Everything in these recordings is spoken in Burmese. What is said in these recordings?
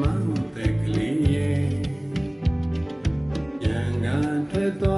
မန်တက်ကလေးရဲ့ရန်ကထွက်သွား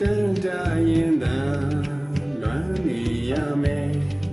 တန်တရင်သာလွမ်းနေရမယ်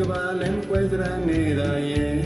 ကဘာလန်ပွဲစရနေတာရဲ့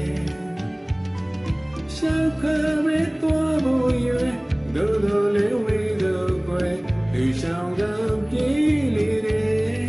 ရှောက်ခမဲတော်ဘူးရဲ့ဒိုဒိုလေးဝေးတို့ကွယ်လူဆောင်ကပြေးလေတယ်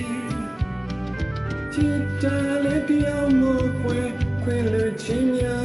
ချစ်တယ်လေးပြောင်းမှုခွဲခွဲလူချင်းများ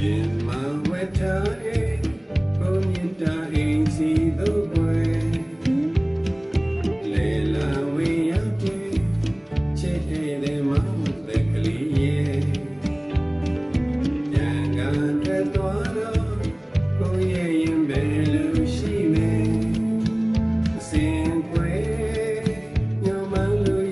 In my wet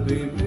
be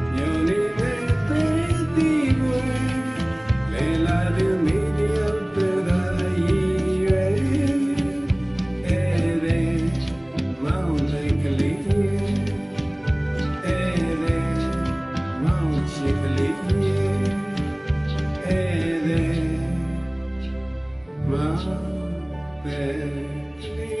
Bethlehem.